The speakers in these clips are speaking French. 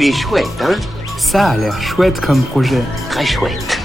Il est chouette, hein Ça a l'air chouette comme projet. Très chouette.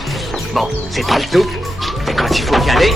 Bon, c'est pas le tout, mais quand il faut y aller...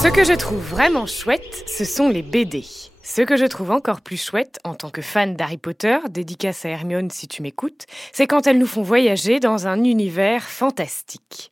Ce que je trouve vraiment chouette, ce sont les BD. Ce que je trouve encore plus chouette, en tant que fan d'Harry Potter, dédicace à Hermione si tu m'écoutes, c'est quand elles nous font voyager dans un univers fantastique.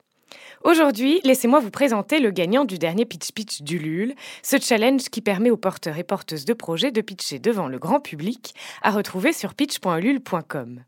Aujourd'hui, laissez-moi vous présenter le gagnant du dernier Pitch Pitch du LUL, ce challenge qui permet aux porteurs et porteuses de projets de pitcher devant le grand public, à retrouver sur pitch.lul.com.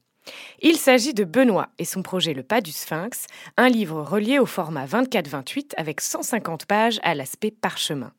Il s'agit de Benoît et son projet Le Pas du Sphinx, un livre relié au format 24-28 avec 150 pages à l'aspect parchemin.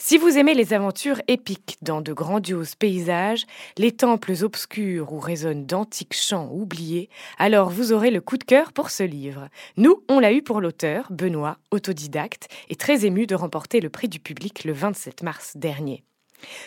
Si vous aimez les aventures épiques dans de grandioses paysages, les temples obscurs où résonnent d'antiques chants oubliés, alors vous aurez le coup de cœur pour ce livre. Nous, on l'a eu pour l'auteur, Benoît, autodidacte, et très ému de remporter le prix du public le 27 mars dernier.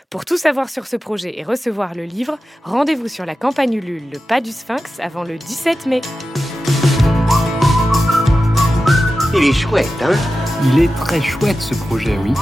Pour tout savoir sur ce projet et recevoir le livre, rendez-vous sur la campagne Ulule Le Pas du Sphinx avant le 17 mai. Il est chouette, hein? Il est très chouette ce projet, oui.